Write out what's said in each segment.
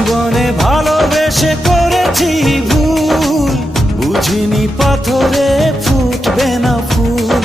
জীবনে ভালোবেসে করেছি ভুল। বুঝিনি পাথরে ফুটবে না ফুল।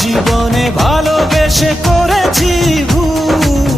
জীবনে ভালোবেসে করেছি ভুল।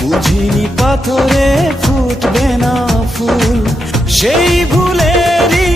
বুঝিনি পাথরে ফুটবে না ফুল। সেই ভুলেরই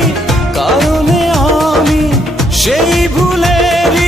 কারণে আমি সেই ভুলেরই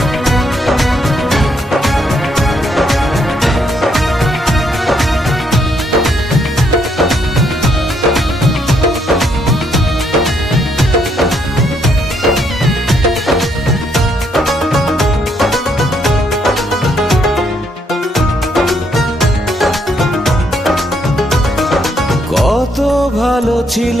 কত ভালো ছিল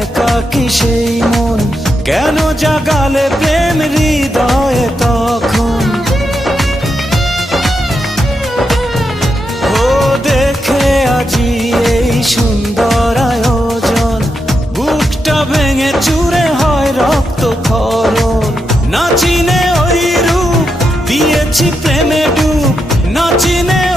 একা কি সেই মন? কেন জাগালে প্রেম হৃদয়ে?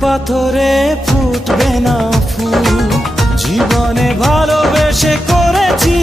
পাথরে ফুটবে না ফুল। জীবনে ভালোবেসে করেছি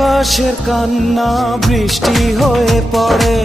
আকাশের কান্না, বৃষ্টি হয়ে পড়ে।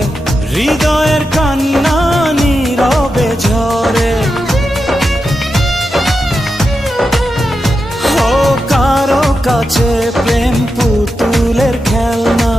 হৃদয়ের কান্না নীরবে ঝরে। ও কারও কাছে প্রেম পুতুলের খেলনা,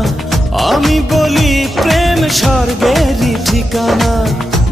আমি বলি প্রেম স্বর্গেরই ঠিকানা।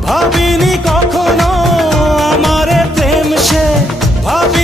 ভাবিনি কখনো আমারে প্রেম সে ভাবিনি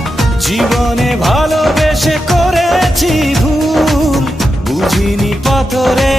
জীবনে ভালোবেসে করেছি ভুল বুঝিনি পাথরে